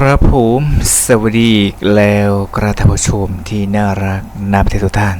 ครับผมสวัสดีอีกแล้วกระทานผู้ชมที่น่ารักนับเททุกท่าน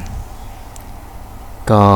ก็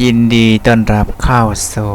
ยินดีต้อนรับเข้าสู่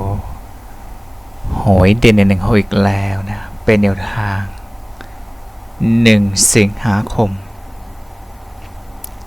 หวยเด่นในหนึ่งหวยอีกแล้วนะ เป็นแนวทางหนึ่งสิงหาคม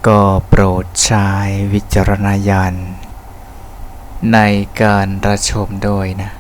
ก็โปรดใช้วิจารณญาณในการรับชมด้วยนะ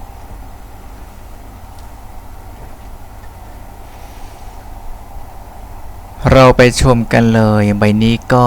เราไปชมกันเลย ใบนี้ก็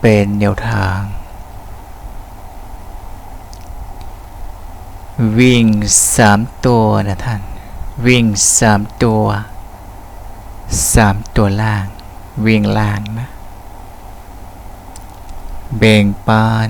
เป็นแนวทาง วิ่งสามตัวนะท่าน วิ่งสามตัวสามตัวล่าง วิ่งล่างนะ เบ่งปาน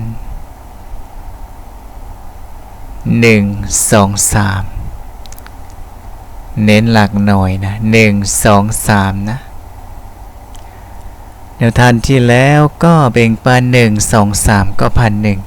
หนึ่งสองสามเน้นหลักหน่อยนะหนึ่งสองสามนะ แนวทางที่แล้วก็เบ่งปานหนึ่งสองสามก็พันหนึ่ง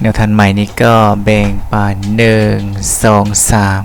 แนวทางใหม่นี้ก็เบ่งปานหนึ่งสองสาม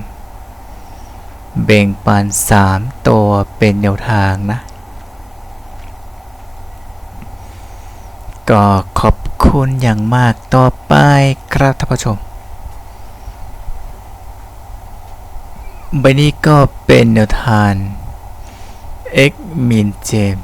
เบ่งปานสามตัวเป็นแนวทางนะ ก็ขอบคุณอย่างมากต่อไปครับท่านผู้ชมใบนี้ก็เป็นแนวทาง x มินเจม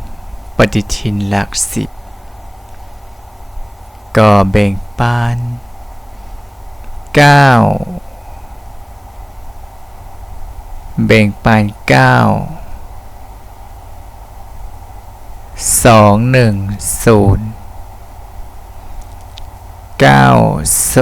ปฏิทินหลักสิบ ก็แบ่งปานเก้าแบ่งปานเก้าสองหนึ่งศูนย์เก้าส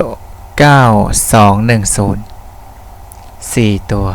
เก้าสองหนึ่งศูนย์สี่ตัว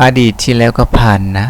อดีตที่แล้วก็ผ่านนะ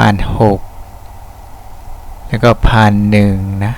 ผ่านหกแล้วก็ผ่านหนึ่งนะ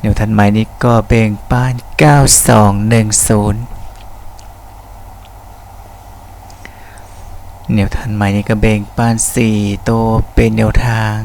เดี๋ยวทันใหมนี้ก็เบ่งป้าน 9210แนวทันใหม่นี้ก็เบ่งป้าน4ตัวเป็นแนวทาง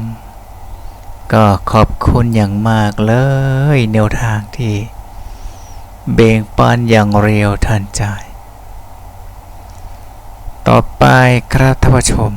ก็ขอบคุณอย่างมากเลย แนวทางที่ เบ่งปานอย่างเร็วทันใจ ต่อไปครับท่านผู้ชม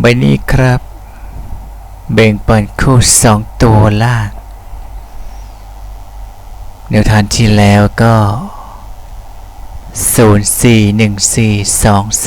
ใบนี้ครับ เบ่งเปันคู่สองตัวล่างแนวทางที่แล้วก็ 0 4 1 4 2 4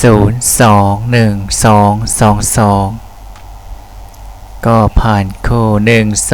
0 2 1 2 2 2 ก็ผ่านคู่ 1 2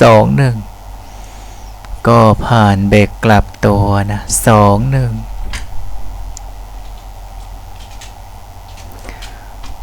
2 1 ก็ผ่านเบรกกลับตัวนะ2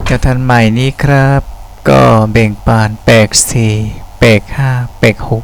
1กระทันใหม่นี้ครับ ก็เบ่งปานแปกสี่แปกห้าแปกหก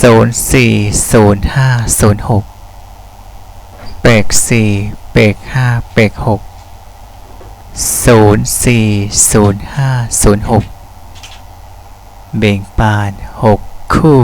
ศูนย์สี่ศูนย์ห้าศูนย์หกแปกสี่แปกห้าแปกหกศูนย์สี่ศูนย์ห้าศูนย์หกเบ่งปานหก คู่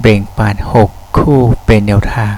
เบ่งปานหกคู่เป็นแนวทาง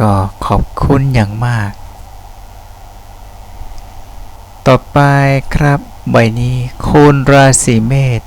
ก็ขอบคุณอย่างมาก ต่อไปครับใบนี้คุณราศีเมษ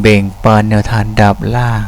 เบ่งปานแนวทางดับล่าง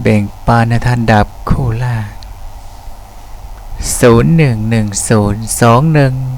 เบ่งปานแนวทางดับคู่ล่าง 0 1 1 0 2 1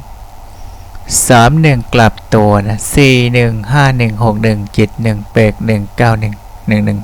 สามหนึ่งกลับตัวนะสี่หนึ่งห้าหนึ่งหกหนึ่งเจ็ดหนึ่งแปดหนึ่งเก้าหนึ่งหนึ่งหนึ่ง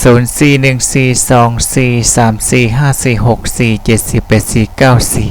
ศูนย์สี่หนึ่งสี่สองสี่สามสี่ห้าสี่หกสี่เจ็ดสี่แปดสี่เก้าสี่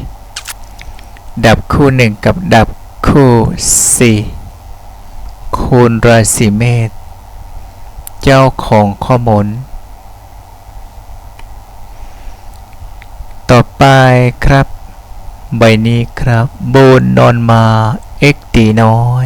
ดับคู่หนึ่งกับดับคู่สี่คูณราศีเมษเจ้าของข้อมูลต่อไปครับ ใบนี้ครับโบนนอนมาเอ็กตีน้อย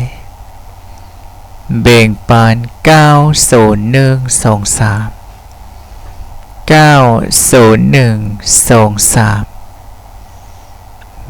เบ่งปาน9 0 1 2 3 9 0 1 2 3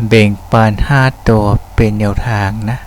เบ่งปาน 5 ตัวเป็นแนวทางนะ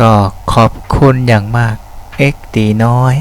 ก็ขอบคุณอย่างมาก X ตีน้อย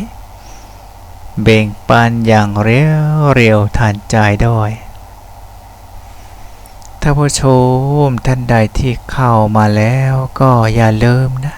เบ่งปานอย่างเร็วเร็วทันใจด้วย ท่านผู้ชมท่านใดที่เข้ามาแล้วก็อย่าลืมนะ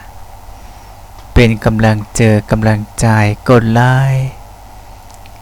เป็นกำลังเจอกำลังใจกดไลค์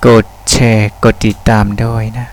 กดแชร์กดติดตามด้วยนะ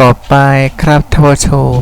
ต่อไปครับท่านผู้ชม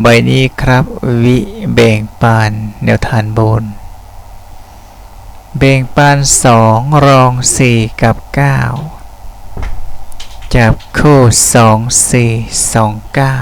ใบนี้ครับวิแบ่งปันแนวทานบนแบ่งปันสองรองสี่กับเก้า จับคู่สองสี่สองเก้า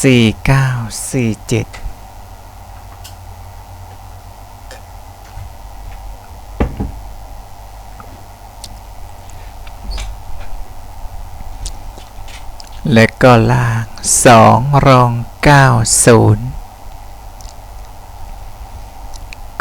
สี่เก้าสี่เจ็ดและก็ล่างสองรองเก้าศูนย์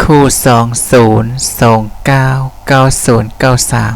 คู่สองศูนย์สองเก้าเก้าศูนย์เก้าสาม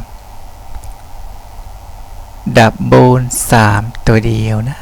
ดับบูนสามตัวเดียวนะ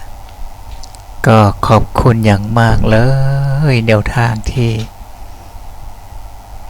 ก็ขอบคุณอย่างมากเลยแนวทางที่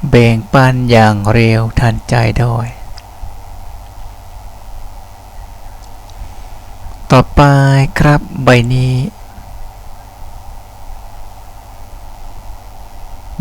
เบ่งปันอย่างเร็วทันใจด้วย ต่อไปครับใบนี้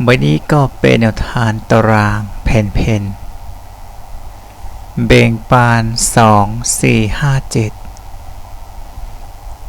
ใบนี้ก็เป็นแนวทางตารางเพนเพน เบ่งปานสองสี่ห้าเจ็ด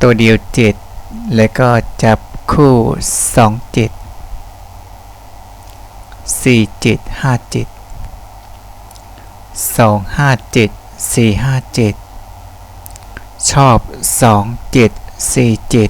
ตัวเดียวเจ็ดแล้วก็จับคู่สองเจ็ดสี่เจ็ดห้าเจ็ดสองห้าเจ็ดสี่ห้าเจ็ดชอบสองเจ็ดสี่เจ็ด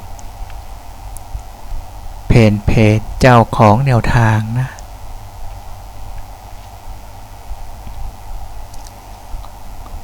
เพนเพจเจ้าของแนวทางนะ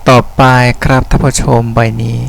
ต่อไปครับท่านผู้ชมใบนี้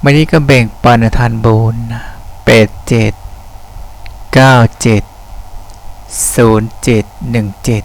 ใบนี้ก็แบ่งปันทานบุญนะเปดเจ็ดเก้าเจ็ดศูนย์เจ็ดหนึ่งเจ็ด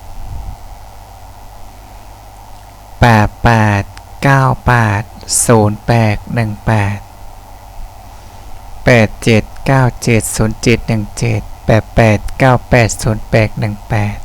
แปดแปดเก้าแปดศูนย์แปดหนึ่งแปดแปดเจ็ดเก้าเจ็ดศูนย์เจ็ดหนึ่งเจ็ดแปดแปดเก้าแปดศูนย์แปดหนึ่งแปด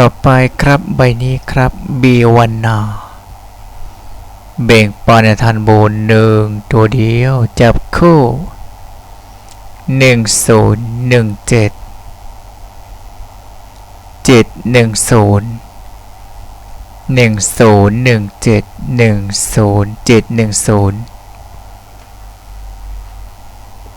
ต่อไปครับใบนี้ครับบีวันนาเบ่งปอนในทันบูนหนึ่งตัวเดียวจับคู่หนึ่งศูนย์หนึ่งเจ็ดเจ็ดหนึ่งศูนย์หนึ่งศูนย์หนึ่งเจ็ดหนึ่งศูนย์เจ็ดหนึ่งศูนย์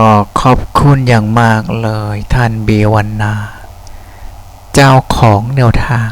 ก็ขอบคุณอย่างมากเลยท่านบีวันนา เจ้าของแนวทาง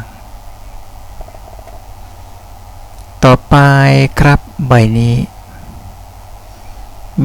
ต่อไปครับใบนี้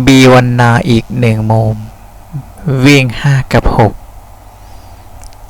บีวันนาอีกหนึ่งมุมวิ่งห้ากับหก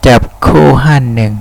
จับคู่ห้าหนึ่ง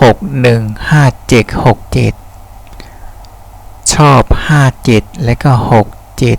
หกหนึ่งห้าเจ็ดหกเจ็ดชอบห้าเจ็ดและก็หกเจ็ด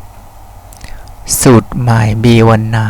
สูตรหมายบีวันนา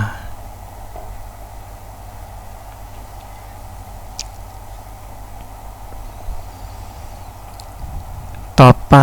ต่อไป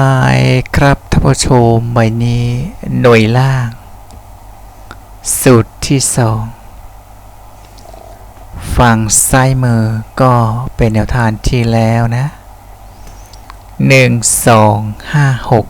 ครับท่านผู้ชมใบนี้ หน่วยล่าง สูตรที่สองฝั่งซ้ายมือก็เป็นแนวทางที่แล้วนะหนึ่งสองห้าหก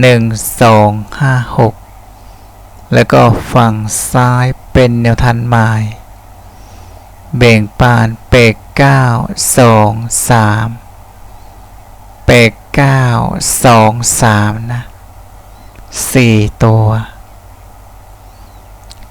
หนึ่งสองห้าหก แล้วก็ฝั่งซ้ายเป็นแนวทางหมายเบ่งปานเปกเก้าสองสามเปกเก้าสองสามนะสี่ตัว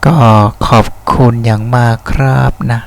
ก็ขอบคุณอย่างมากครับนะ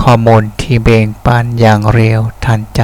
ข้อมูลที่เบ่งปันอย่างเร็วทันใจ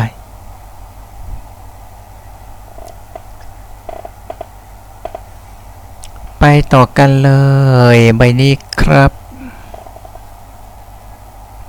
ไปต่อกันเลย ใบนี้ครับ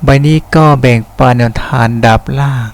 ใบนี้ก็แบ่งปันแนวทานดับล่าง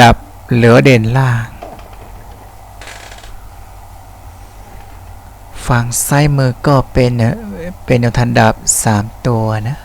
ดับเหลือเด่นล่าง ฝั่งซ้ายมือก็เป็นเป็นแนวทานดับ 3 ตัวนะ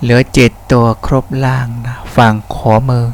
เหลือ 7 ตัวครบล่างนะ ฝั่งขวามือ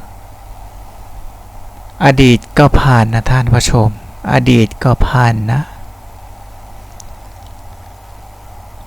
อดีตก็ผ่านนะท่านผู้ชม อดีตก็ผ่านนะ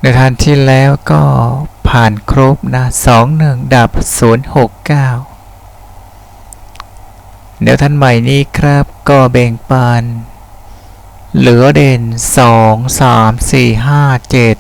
ในทานที่แล้วก็ผ่านครบนะสองหนึ่งดับศูนย์หกเก้าเดี๋ยวท่านใหม่นี้ครับก็แบ่งปัน เหลือเด่นสองสามสี่ห้าเจ็ด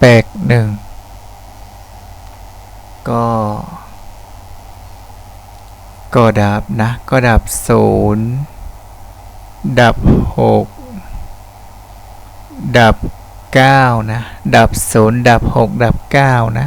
แปดหนึ่งก็ก็ดับนะ ก็ดับศูนย์ ดับหกดับเก้านะ ดับศูนย์ดับหกดับเก้านะ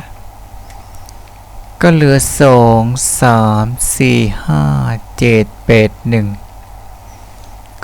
ก็เหลือสองสามสี่ห้าเจ็ดแปดหนึ่ง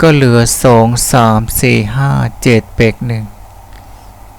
ก็เหลือสองสามสี่ห้าเจ็ดแปดหนึ่ง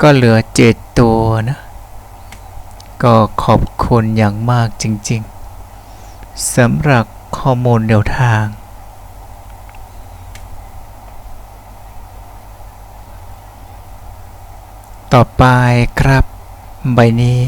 ก็เหลือเจ็ดตัวนะ ก็ขอบคุณอย่างมากจริง ๆสำหรับข้อมูลแนวทาง ต่อไปครับ ใบนี้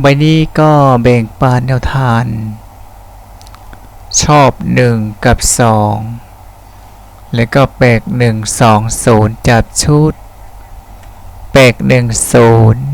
ใบนี้ก็แบ่งปานแนวทาน ชอบ 1 กับ 2 แล้วก็แปก1 2 0 จับชุด แปก1 0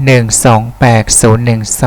1 2แปก0 1 2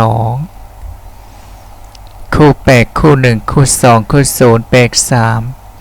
คู่แปกคู่ 1 คู่ 2 คู่ 0 แปก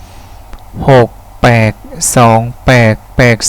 3 6แปก2แปกแปก4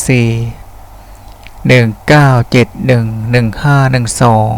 หนึ่งเก้าเจ็ดหนึ่งหนึ่งห้าหนึ่งสอง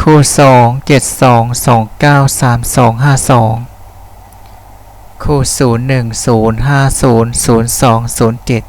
คู่สองเจ็ดสองสองเก้าสามสองห้าสองคู่ศูนย์หนึ่งศูนย์ห้าศูนย์ศูนย์สองศูนย์เจ็ด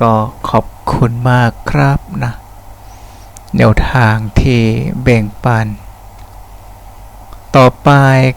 ก็ขอบคุณมากครับนะแนวทางที่แบ่งปัน ต่อไป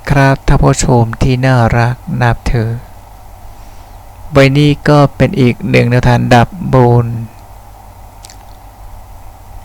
ครับท่านผู้ชมที่น่ารักนับถือ ใบนี้ก็เป็นอีกหนึ่งแนวทางดับบน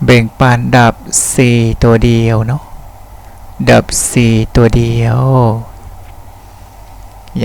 เบ่งปานดับ 4 ตัวเดียวเนาะดับ 4 ตัวเดียว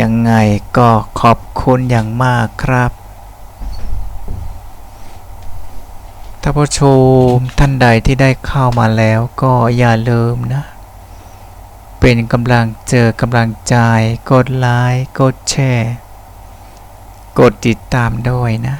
ยังไงก็ขอบคุณอย่างมากครับถ้านผู้ชมท่านใดที่ได้เข้ามาแล้วก็อย่าลืมนะ เป็นกำลังเจอกำลังใจ กดไลค์ กดแชร์ กดติดตามด้วยนะ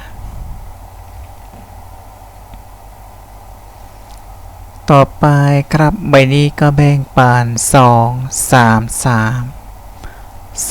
ต่อไปครับใบนี้ก็แบ่งปาน2 3 3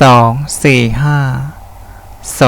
2 4 5 2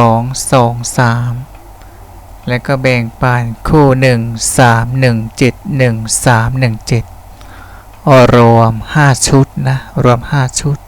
2 3แล้วก็แบ่งปานคู่1 3 1 7 1 3 1 7รวม5ชุดนะ รวม5ชุด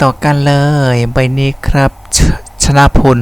ต่อกันเลย ใบนี้ครับชชนะพล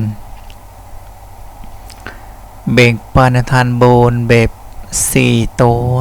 เบ่งปานทานโบนแบบสี่ตัว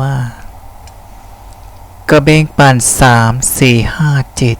ก็เบงปานสามสี่ห้าเจ็ด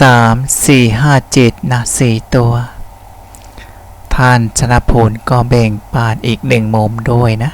สามสี่ห้าเจ็ดนะสี่ตัว ท่านชนะพลก็แบ่งปานอีกหนึ่งมุมด้วยนะ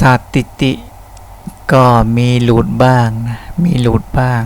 สถิติ ก็มีหลุดบ้างนะ มีหลุดบ้าง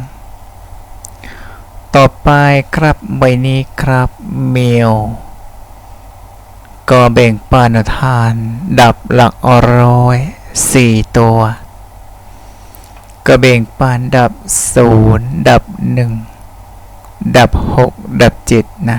ต่อไปครับใบนี้ครับเมล ก็แบ่งปานทาน ดับหลักร้อยสี่ตัว ก็แบ่งปานดับศูนย์ดับหนึ่งดับหกดับเจ็ดนะ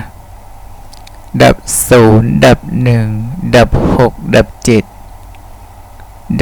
ดับศูนย์ดับหนึ่งดับหกดับเจ็ด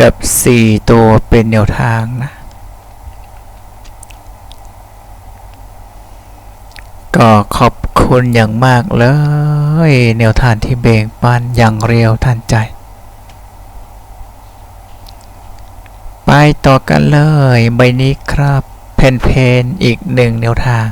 ดับ 4 ตัวเป็นแนวทางนะ ก็ขอบคุณอย่างมากเลย แนวทางที่เบ่งปันอย่างเรียวทันใจ ไปต่อกันเลย ใบนี้ครับ เพนเพนอีกหนึ่งแนวทาง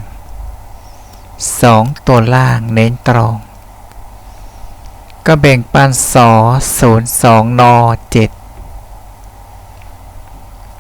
2 ตัวล่างเน้นตรงก็แบ่งปันสอ02นอ7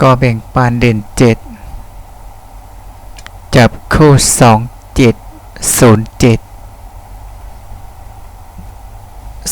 ก็แบ่งปานเด่น 7 จับคู่ 2 7 0 7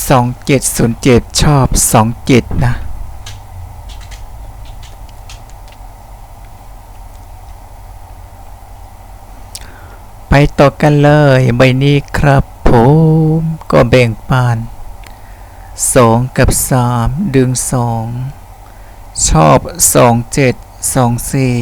2707 ชอบ 27 นะ ไปต่อกันเลย ใบนี้ครับผมก็แบ่งปาน 2 กับ 3 ดึง 2 ชอบสองเจ็ดสองสี่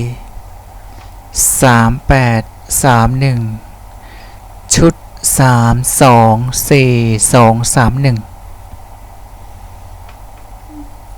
สามแปดสามหนึ่งชุดสามสองสี่สองสามหนึ่ง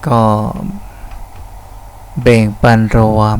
ก็แบ่งปันรวม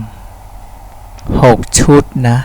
หกชุดนะ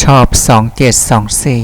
ชอบสองเจ็ดสองสี่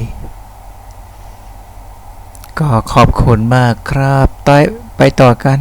ก็ขอบคุณมากครับต้อยไปต่อกัน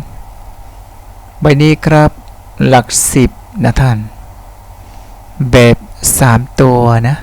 ใบนี้ครับหลักสิบนะท่าน แบบสามตัวนะ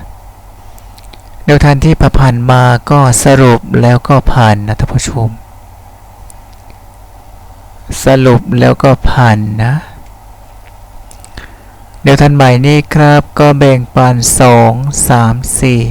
แนวทางที่ประพันมาก็สรุปแล้วก็ผ่านนะท่านผู้ชม สรุปแล้วก็ผ่านนะ เดี๋ยวทันใหม่นี้ครับก็แบ่งปันสองสามสี่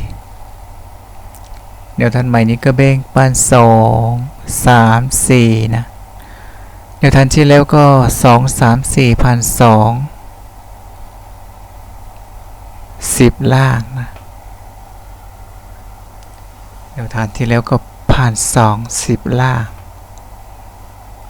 เดี๋ยวทันใหม่นี้ก็แบ่งปันสองสามสี่นะ เดี๋ยวทันที่แล้วก็สองสามสี่พันสองสิบล่างนะเดี๋ยวทันที่แล้วก็ผ่านสองสิบล่าง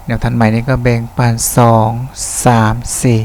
เดี๋ยวทันใหม่นี้ก็แบ่งปันสองสามสี่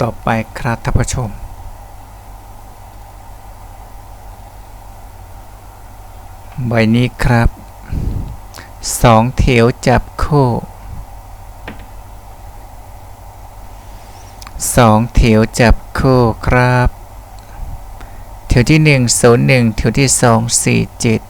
ต่อไปครับท่านผู้ชม ใบนี้ครับสองเถวจับคู่สองเถวจับคู่ครับเถวที่หนึ่งศูนย์หนึ่งเถวที่สองสี่เจ็ด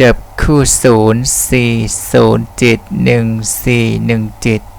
จับคู่ศูนย์สี่ศูนย์เจ็ดหนึ่งสี่หนึ่งเจ็ดศูนย์สี่ศูนย์เจ็ดหนึ่งสี่หนึ่งเจ็ด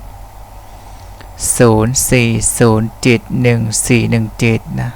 นะ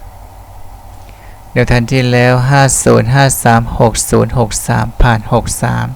เดี๋ยวทันที่แล้วห้าศูนย์ห้าสามหกศูนย์หกสามผ่านหกสาม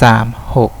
สามหก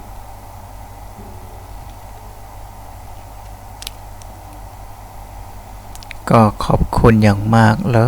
ก็ขอบคุณอย่างมากเล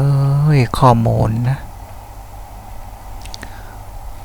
ยข้อมูลนะ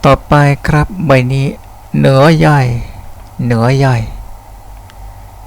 ต่อไปครับใบนี้เหนือใหญ่เหนือใหญ่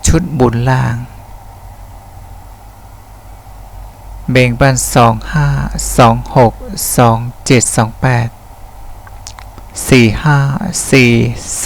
ชุดบุญล่าง เบ่งปันสองห้าสองหกสองเจ็ดสองแปดสี่ห้าสี่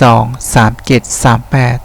สองสามเจ็ดสามแปด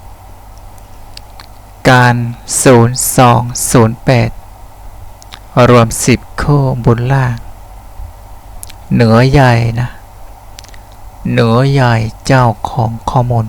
การศูนย์สองศูนย์แปดรวมสิบคู่บุญล่าง เหนือใหญ่นะ เหนือใหญ่เจ้าของข้อมูล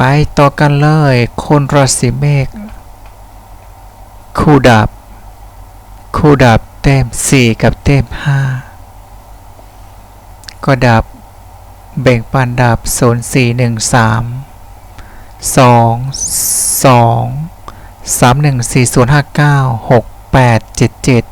ไปต่อกันเลย คนราศีเมษคู่ดับ คู่ดับเต็มสี่กับเต็มห้าก็ดับ แบ่งปันดับโซนสี่หนึ่งสามสองสองสามหนึ่งสี่ศูนย์ห้าเก้าหกแปดเจ็ดเจ็ด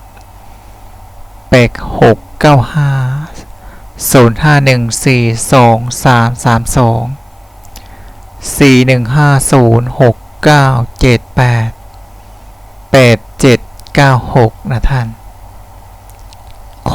แปดหกเก้าห้า0 4 1 3 2 2 3 1 4 0 5 9 6 8 7 7ส6 9สามส4 2สอง สี่หนึ่งห้าศูนย์หกเก้าเจ็ดแปดแปดเจ็ดเก้าหกนะท่าน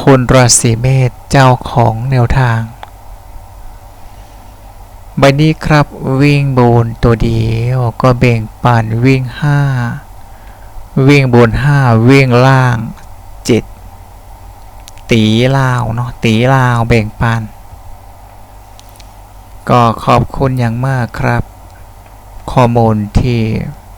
คนราศีเมษเจ้าของแนวทาง ใบนี้ครับวิ่งบนตัวเดียวก็เบ่งปันวิ่งห้าวิ่งบนห้าวิ่งล่างเจ็ดตีลาวเนาะตีลาวเบ่งปัน ก็ขอบคุณอย่างมากครับ ข้อมูลที่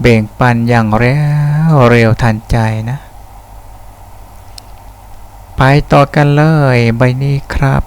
เบ่งปันอย่างเร็วเร็วทันใจนะ ไปต่อกันเลยใบนี้ครับ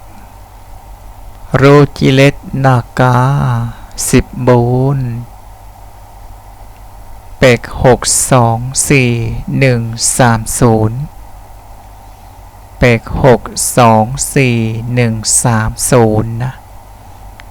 โรจิเลตนากาสิบบูนเป็กหกสองสี่หนึ่งสามศูนย์ เปกหกสองสี่หนึ่งสามศูนย์นะ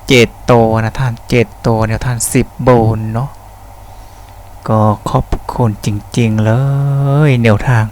เจ็ดโตนะท่านเจ็ดโตเนี่ยท่านสิบบูนเนาะก็ขอบคุณจริงๆเลยแนวทาง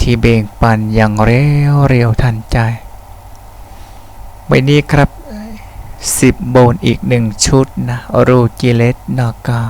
ที่เบ่งปันอย่างเร็วเร็วทันใจใบนี้ครับสิบโบนอีกหนึ่งชุดนะรูจิเลตนากา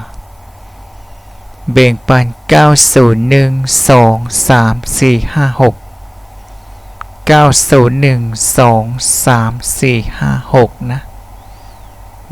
เบ่งปัน 9 0 1 2 3 4 5 6 901 2 3 4 5 6 นะ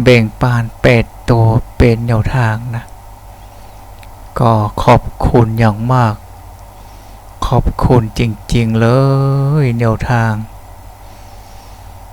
เบ่งปานเป็ดตัวเป็นแนวทางนะ ก็ขอบคุณอย่างมาก ขอบคุณจริง ๆ เลยแนวทาง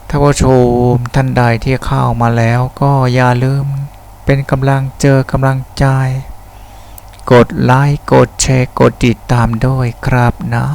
ถ้านผู้ชมท่านใดที่เข้ามาแล้วก็อย่าลืมเป็นกำลังเจอกำลังใจ กดไลค์ กดแชร์ กดติดตามด้วยครับนะ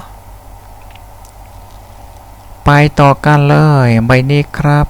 ไปต่อกันเลย ใบนี้ครับ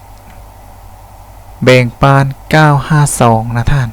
เบ่งปาน 952 นะท่าน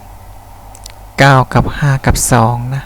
9 กับ 5 กับ 2 นะ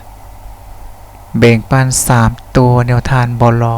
เบ่งปาน 3 ตัวแนวทานบอลลอ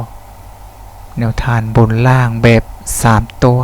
แนวทานบนล่างแบบ 3 ตัว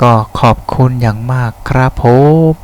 ก็ขอบคุณอย่างมากครับผม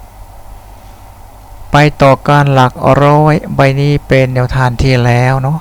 ไปต่อการหลักร้อย ใบนี้เป็นแนวทานที่แล้วเนาะ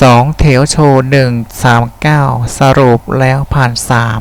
สองแถวโชว์หนึ่งสามเก้าสรุปแล้วผ่านสาม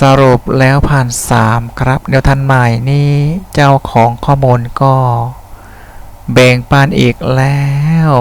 สรุปแล้วผ่านสามครับแนวทานใหม่นี้เจ้าของข้อมูลก็ แบ่งปันอีกแล้ว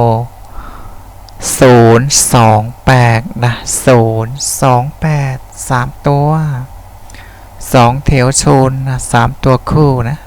ศูนย์สองแปดนะศูนย์สองแปดสามตัวสองแถวโชนนะสามตัวคู่นะ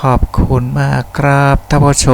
ขอบคุณมากครับท่านผู้ช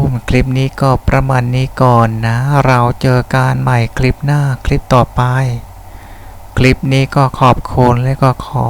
ม คลิปนี้ก็ประมาณนี้ก่อนนะ เราเจอกันใหม่คลิปหน้าคลิปต่อไป คลิปนี้ก็ขอบคุณและก็ขอ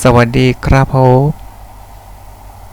สวัสดีครับผม